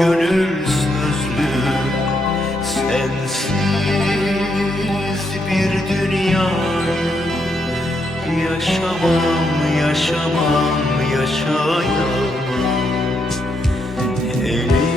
gönül sözlü Sensiz bir dünyayı Yaşamam, yaşamam, yaşayamam. Elim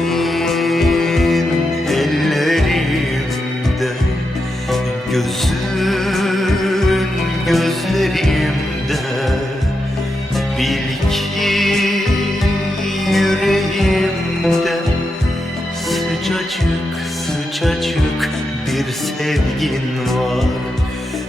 bir sevgin var.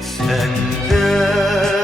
Sende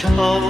Çal.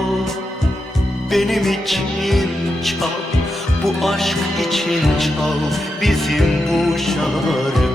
Benim için çal. Bu aşk için çal. Bizim bu şarkı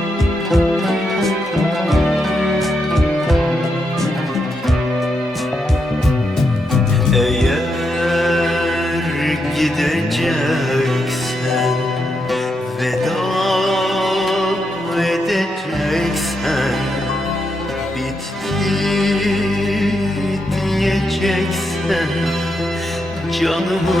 Canımı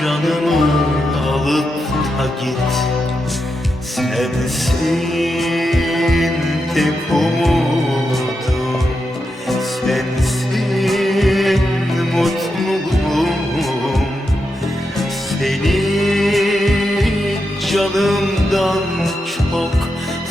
canımı alıp da git. Sensin tek umudum. Sensin mutluluğum. Seni canımdan çok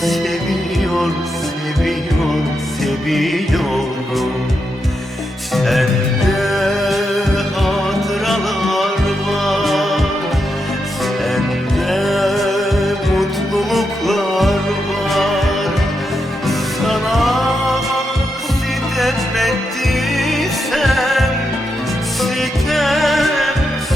seviyor, seviyor, seviyorum. Sende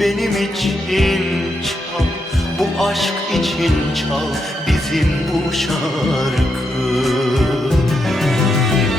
benim için çal Bu aşk için çal bizim bu şarkı.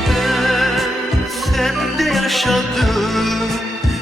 Ben sende yaşadım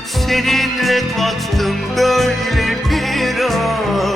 Seninle tattım böyle bir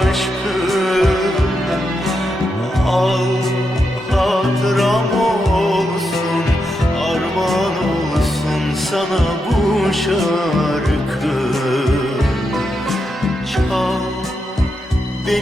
aşkı. Al hatıram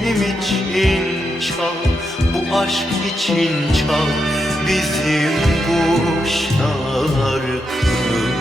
benim için çal Bu aşk için çal bizim bu şarkı.